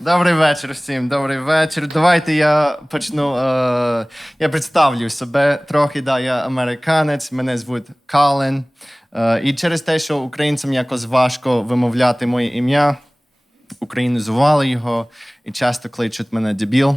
Добрий вечір всім, добрий вечір. Давайте я почну. Е, я представлю себе трохи. Да, я американець, мене звуть Кален. Е, і через те, що українцям якось важко вимовляти моє ім'я, українізували його і часто кличуть мене дебіл.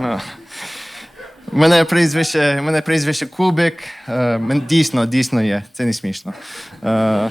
Ну, Мене прізвище, мене прізвище Кубик. Е, дійсно, дійсно є. Це не смішно. Е,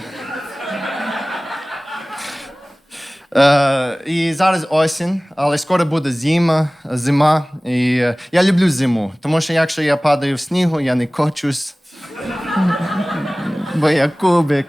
Е, і зараз осінь, але скоро буде зима, зима. І е, я люблю зиму, тому що якщо я падаю в снігу, я не кочусь. Бо я кубик.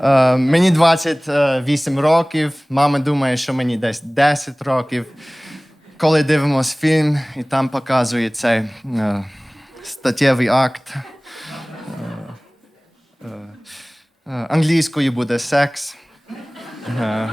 Е, мені 28 років, мама думає, що мені десь 10 років. Коли дивимось фільм, і там показує цей е, статтєвий акт. Е, Англійською буде секс. Е,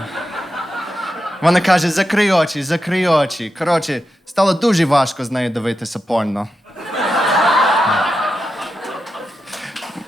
Вона каже: закрий очі, закрий очі. Коротше, стало дуже важко з нею дивитися порно.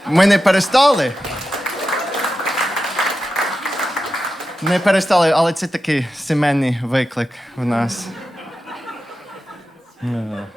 Ми не перестали. Не перестали, але це такий сімейний виклик в нас. Е.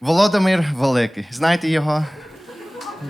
Володимир Великий. Знаєте його?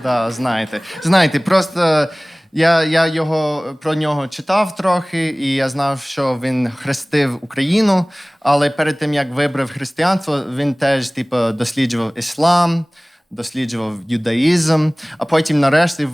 Да, знаєте. Знаєте, просто я, я його про нього читав трохи, і я знав, що він хрестив Україну, але перед тим як вибрав християнство, він теж типу, досліджував іслам, досліджував юдаїзм, а потім нарешті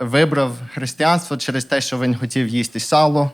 вибрав, християнство через те, що він хотів їсти сало.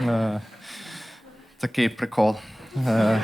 Е, такий прикол. Е,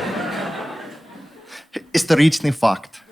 історичний факт.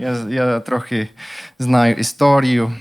Я, я трохи знаю історію.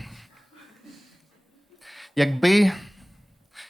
Якби,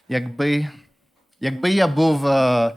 якби, якби я був е,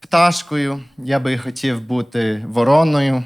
пташкою, я би хотів бути вороною.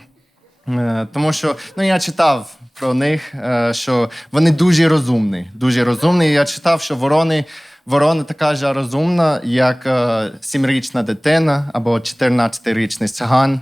Е, тому що ну, я читав про них, е, що вони дуже розумні. Дуже розумні. Я читав, що ворони, ворона така ж розумна, як е, сімрічна дитина або 14-річний циган.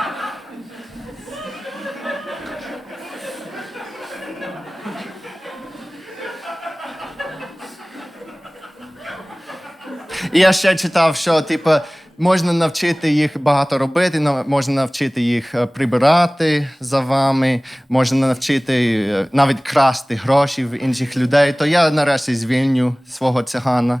І я ще читав, що типу, можна навчити їх багато робити, на- можна навчити їх е, прибирати за вами, можна навчити е, навіть красти гроші в інших людей. То я нарешті звільню свого цигана.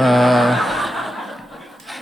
Е,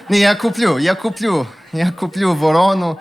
ні, я куплю, я куплю, я куплю ворону.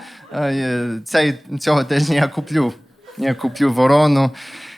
Цей, цього тижня я куплю. Я куплю ворону.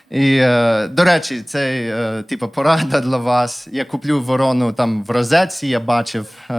І, е, до речі, це е, типу порада для вас. Я куплю ворону там в розетці, я бачив, е,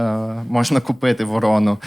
можна купити ворону.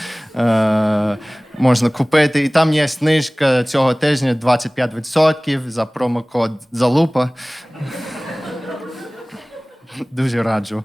Можна купити. І там є знижка цього тижня 25% за промокод Залупа. Дуже раджу.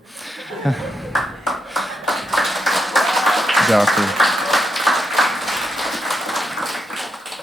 Дякую.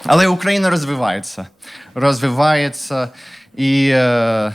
Але Україна розвивається. Розвивається. І е,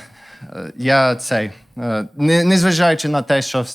я цей. е, Не, незважаючи на те, що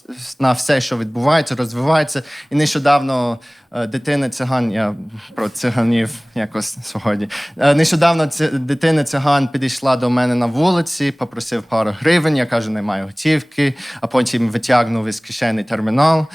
на все, що відбувається, розвивається. І нещодавно е, дитина циган, я про циганів якось сьогодні. Е, Нещодавно дитина циган підійшла до мене на вулиці, попросив пару гривень. Я кажу, не маю готівки, а потім витягнув із кишені термінал.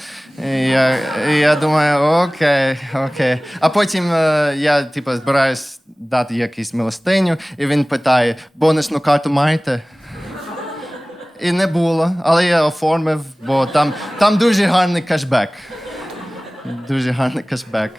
І я, і я думаю, окей, окей. А потім е, я типу, збираюсь дати якийсь милостиню, і він питає: бонусну карту маєте? І не було, але я оформив, бо там, там дуже гарний кешбек. Дуже гарний кешбек.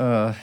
Е,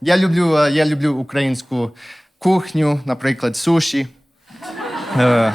я, люблю, е, я люблю українську кухню, наприклад, суші. Е,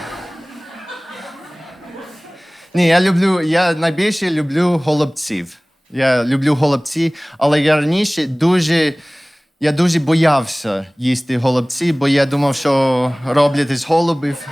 ні, я люблю, я найбільше люблю голубців. Я люблю голубці, але я раніше дуже, я дуже боявся їсти голубці, бо я думав, що роблять із голубів.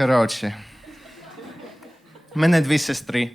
Коротше, мене дві сестри.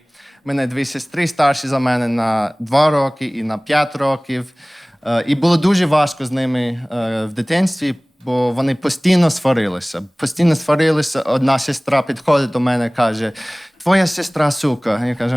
Мене дві сестри старші за мене на два роки і на п'ять років. Е, І було дуже важко з ними е, в дитинстві, бо вони постійно сварилися. Постійно сварилися. Одна сестра підходить до мене і каже: Твоя сестра сука. Я кажу,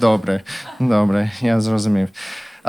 добре, добре, я зрозумів.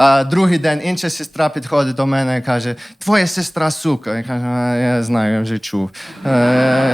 А другий день інша сестра підходить до мене і каже: Твоя сестра сука. Я кажу, я знаю, я вже чув. Я,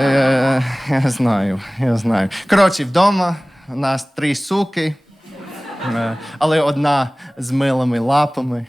я, я знаю, я знаю. Коротше, вдома у нас три суки, е, але одна з милими лапами.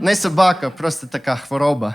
Не собака, просто така хвороба.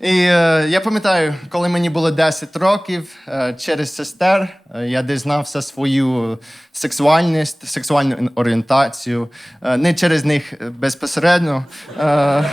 І е, я пам'ятаю, коли мені було 10 років, е, через сестер е, я дізнався свою сексуальність, сексуальну орієнтацію. Е, не через них безпосередньо. Е,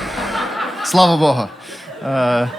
слава Богу. Е,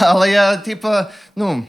але я, типу, ну.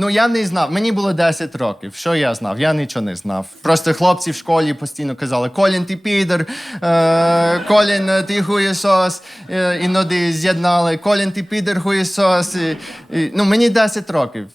Ну, я не знав. Мені було 10 років. Що я знав? Я нічого не знав. Просто хлопці в школі постійно казали: Колін, ти підер, е, Колін, е, ти хуєсос. Е, іноді з'єднали Колін, ти підер, хуєсос. І, і, ну, мені 10 років.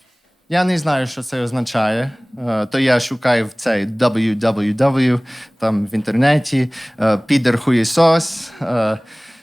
Я не знаю, що це означає. Е, то я шукаю в цей www там в інтернеті, е, підер хуєсос.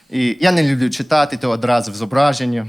І я не люблю читати, то одразу в зображенні.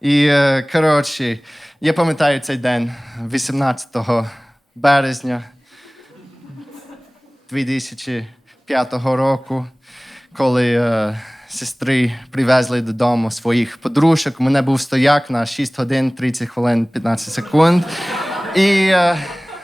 І е, коротше, я пам'ятаю цей день 18 березня 2005 року, коли е, сестри привезли додому своїх подружок. У мене був стояк на 6 годин, 30 хвилин, 15 секунд. І, е,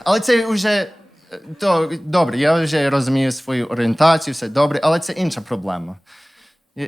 але це вже е, то, добре, я вже розумію свою орієнтацію, все добре, але це інша проблема.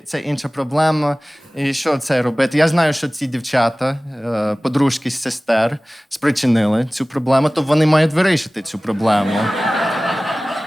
Це інша проблема. І що це робити? Я знаю, що ці дівчата, е, подружки сестер, спричинили цю проблему, то вони мають вирішити цю проблему.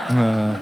Е,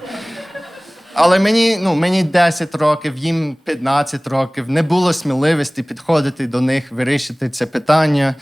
Але мені, ну, мені 10 років, їм 15 років, не було сміливості підходити до них, вирішити це питання.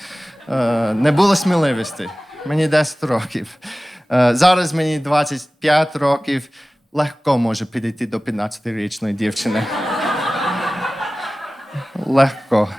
Е, Не було сміливості. Мені 10 років. Зараз мені 25 років. Легко можу підійти до 15-річної дівчини. Легко.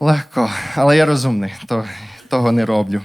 Легко. Але я розумний, то, того не роблю.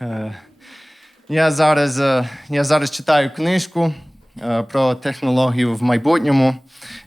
Е, я, зараз, е, я зараз читаю книжку е, про технологію в майбутньому.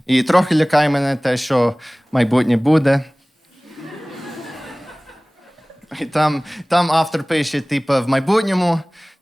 І трохи лякає мене те, що майбутнє буде. І там, там автор пише, типу, в майбутньому.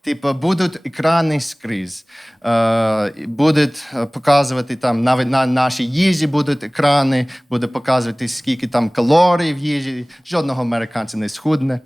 Типу, будуть екрани скрізь. Е, будуть е, показувати там, навіть на нашій їжі будуть екрани, буде показувати, скільки там калорій в їжі. Жодного американця не схудне.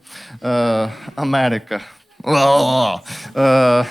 Е, Америка. Е,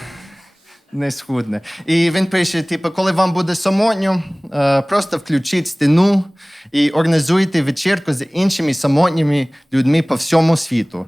не схудне. І він пише: типу, коли вам буде самотньо, е, просто включіть стіну і організуйте вечірку з іншими самотніми людьми по всьому світу.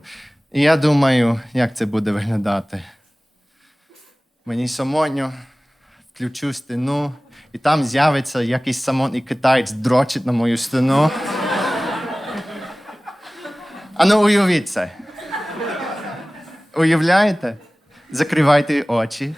І я думаю, як це буде виглядати. Мені самотньо, включу стіну, і там з'явиться якийсь самотній китаєць дрочить на мою стіну. А ну уявіть це. Уявляєте? Закривайте очі.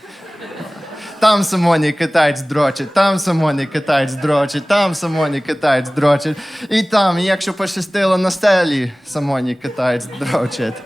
Там самотній китаєць дрочить, там самотній китаєць дрочить, там самотній китаєць дрочить. І там, якщо пощастило на стелі, самотній китаєць дрочить.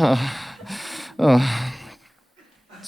Ох. Ох.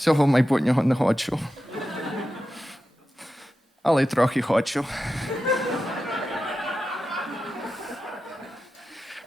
Цього майбутнього не хочу. Але й трохи хочу.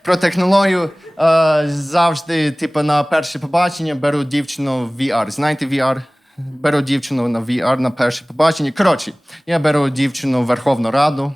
Про технологію е, завжди, типу, на перше побачення беру дівчину в VR. Знаєте VR? Беру дівчину на VR на перше побачення. Коротше, я беру дівчину в Верховну Раду.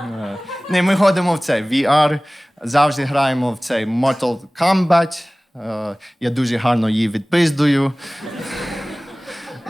Е, Не, ми ходимо в цей VR, завжди граємо в цей Mortal Kombat. Е, Я дуже гарно її відпиздую.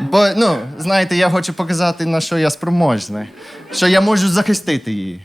Бо, ну, знаєте, я хочу показати, на що я спроможний, що я можу захистити її.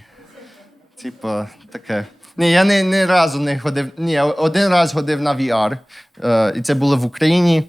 Типа, таке. Ні, я ні, ні разу не ходив. Ні, один раз ходив на VR, е, і це було в Україні.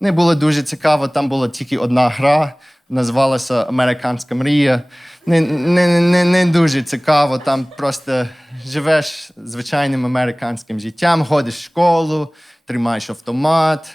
Не було дуже цікаво, там була тільки одна гра, називалася Американська мрія. Не, не, не, не дуже цікаво, там просто живеш звичайним американським життям, ходиш в школу, тримаєш автомат.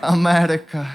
Америка.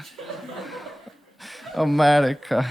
Америка.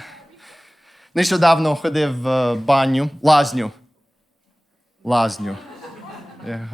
Нещодавно ходив в баню, лазню. Лазню.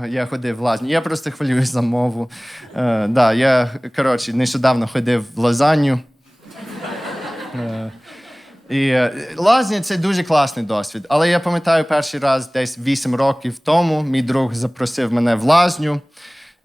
Я, ходив в лазню. Я просто хвилююсь за мову. Е, да, я, коротше, нещодавно ходив в лазанью. І е, лазня це дуже класний досвід. Але я пам'ятаю перший раз десь 8 років тому мій друг запросив мене в лазню.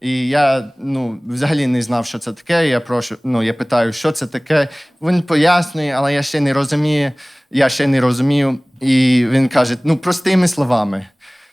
І я ну, взагалі не знав, що це таке. Я прошу, ну, я питаю, що це таке. Він пояснює, але я ще не розумію. Я ще не розумію. І він каже: ну, простими словами,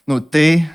ну, ти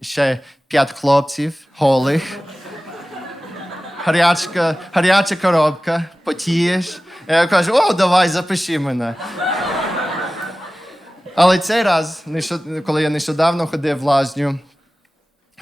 ще п'ять хлопців голих, гарячка, гаряча коробка, потієш. Я кажу, о, давай, запиши мене. Але цей раз, коли я нещодавно ходив в лазню,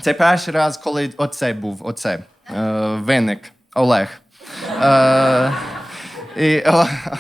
це перший раз, коли оце був, оце, е, виник Олег. Е, і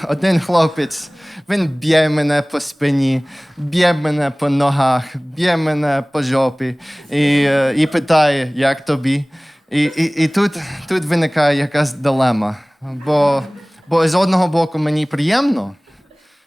один хлопець, він б'є мене по спині, б'є мене по ногах, б'є мене по жопі і, е, і питає, як тобі. І, і, і тут, тут виникає якась дилема. Бо, бо з одного боку мені приємно,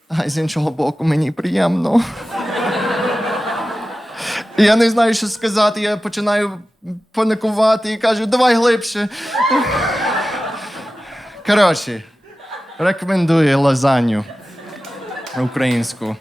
а з іншого боку мені приємно. І я не знаю, що сказати. Я починаю паникувати і кажу, давай глибше. Коротше, рекомендую лазанью українську.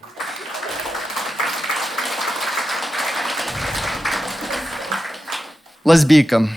Лесбійкам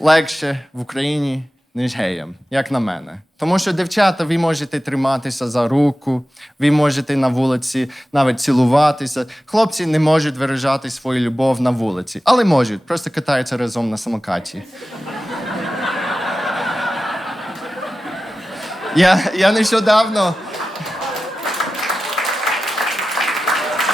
легше в Україні, ніж геям, як на мене. Тому що дівчата, ви можете триматися за руку, ви можете на вулиці навіть цілуватися. Хлопці не можуть виражати свою любов на вулиці, але можуть, просто катаються разом на самокаті. Я, я нещодавно.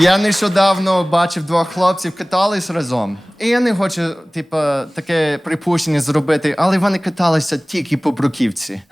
Я нещодавно бачив двох хлопців катались разом. І я не хочу, типу, таке припущення зробити, але вони каталися тільки по бруківці.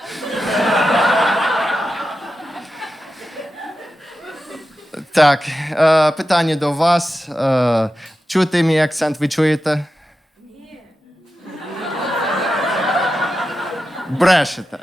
Так, е, питання до вас. Е, чути мій акцент, ви чуєте? Ні. Брешете.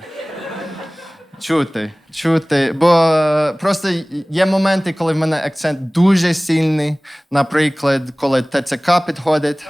Чути, чути. Бо е, просто є моменти, коли в мене акцент дуже сильний. Наприклад, коли ТЦК підходить.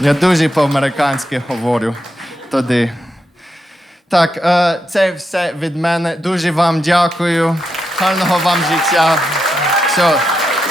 Я дуже по-американськи говорю туди. Так, е, це все від мене. Дуже вам дякую. Гарного вам життя. Все,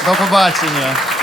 до побачення.